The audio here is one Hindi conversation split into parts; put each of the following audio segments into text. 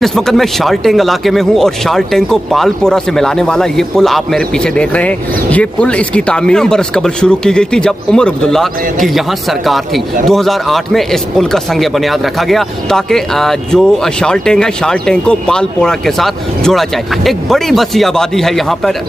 इस वक्त मैं शाल टैंक इलाके में हूँ और शाल टैंक को पालपोरा से मिलाने वाला ये पुल आप मेरे पीछे देख रहे हैं। ये पुल इसकी तामीर बरस कबल शुरू की गई थी जब उमर अब्दुल्ला की यहाँ सरकार थी। 2008 में इस पुल का संग बुनियाद रखा गया ताकि जो शाल टैंक है शाल टैंक को पालपोरा के साथ जोड़ा जाए। एक बड़ी वसी आबादी है यहाँ पर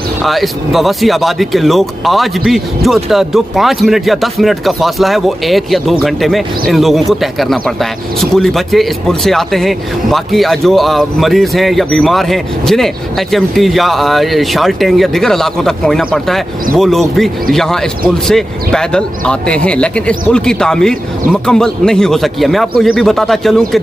इस वसी आबादी के लोग आज भी जो दो पाँच मिनट या दस मिनट का फासला है, वो एक या दो घंटे में इन लोगों को तय करना पड़ता है। स्कूली बच्चे इस पुल से आते हैं। बाकी जो मरीज़ हैं या बीमार हैं, जिन्हें एच या शाल टैंक या दिगर इलाकों तक पहुँचना पड़ता है, वो लोग भी यहाँ इस पुल से पैदल आते हैं। लेकिन इस पुल की तामीर मुकम्मल नहीं हो सकी है। मैं आपको ये भी बताता चलूँ कि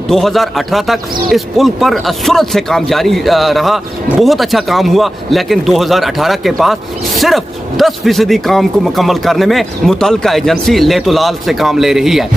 2018 तक इस पुल पर सूरत से काम जारी रहा। बहुत अच्छा काम हुआ, लेकिन 2018 के पास सिर्फ़ 10 फ़ीसदी काम को मुकम्मल करने में मुतल एजेंसी लेतुलाल से काम ले रही है।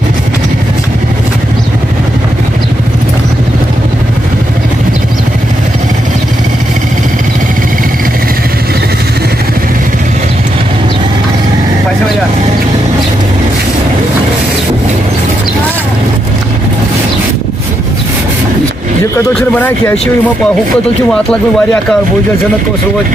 कदल बना क्या यमो हु कदल अत लग वह काल बोझ जिंद कस रोज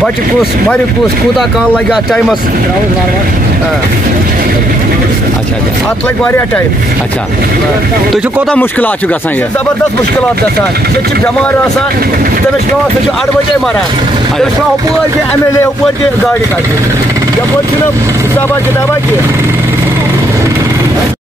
बच्चे कस मर कस कूता काल लगे अत टाइमस अत लग वह टाइम अच्छा तुम कोता मुश्किल ज़बरदस्त मुश्किल गसान बेमार तमिस पे सह अड़ बजे मरान तमिस पे एम एल ए हूर गाड़ी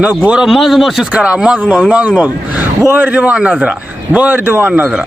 ना गोरा मज मज कर मज मज मज मज वहर दिवान नजरा वहर दिवान नजरा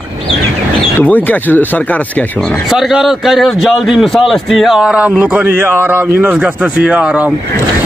तो वही क्या सरकार क्या सरकार कर जल्दी मिसाल यह आराम लुकन यह आराम इनस गस यह आराम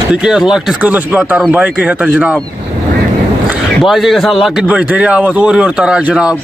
तक लकटिस कदस पे तरन बाइक हेतन जनाब बाजे ग लकट बच दरियावस और योर तरान जनाब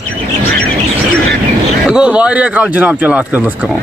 गो काल जनाब चलान कदस कम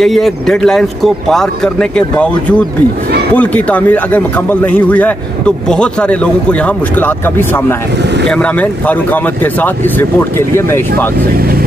कि ये एक डेड लाइन्स को पार करने के बावजूद भी पुल की तमीर अगर मुकम्मल नहीं हुई है तो बहुत सारे लोगों को यहाँ मुश्किल का भी सामना है। कैमरामैन फारूक अहमद के साथ इस रिपोर्ट के लिए मैं इशफाक सिंह